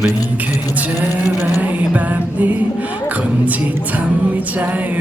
ไม่เคยเจออะไรแบบนี้ คนที่ทำให้ใจ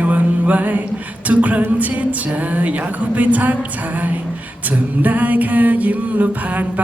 วันไหวทุกครั้งที่เจออยากเข้าไปทักทายทำได้แค่ยิ้มแล้วผ่านไป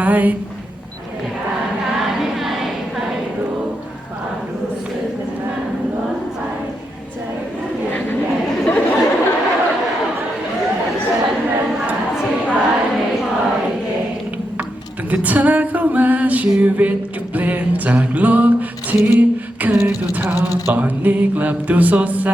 ตั้งแต่เธอเข้ามาชีวิตก็เปลี่ยนจากโลกที่เคยดูเทาๆตอนนี้กลับดูสดใส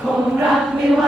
คงรับไม่ไหว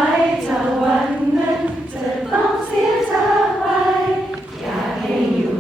ถ้าวันนั้นจะต้องเสียเธอไปอยากให้อยู่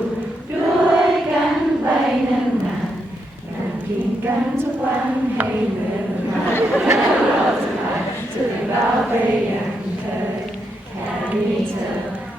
ด้วยกันไปนานๆนั่งพิงกันทุกวันให้เหนื่อยมาแล้วเราจะผ่านทุกเราไปอย่างเคยแค่ มีเธอ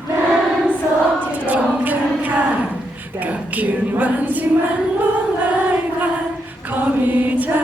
นั่งซบที่ตรงข้างกับคืนวันที่มันล่วงเลยผ่านขอมีเธอ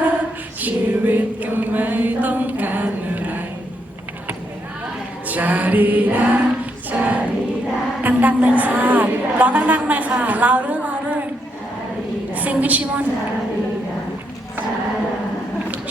ชีวิตก็ไม่ต้องการอะไรจาดีดาจาดีดาดังๆเลยค่ะร้องดังๆหน่อยค่ะ louder louder sing with Shimon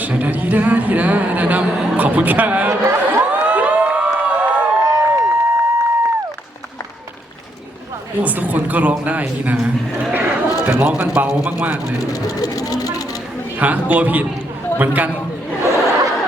ชาดาดีดาดีดาดาดำขอบคุณครับโอ้ ทุกคนก็ร้องได้นี่นะ แต่ร้องกันเบามากๆเลย ฮะ กลัวผิดเหมือนกัน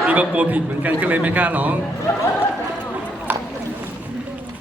นี่ก็กลัวผิดเหมือนกันก็เลยไม่กล้าร้อง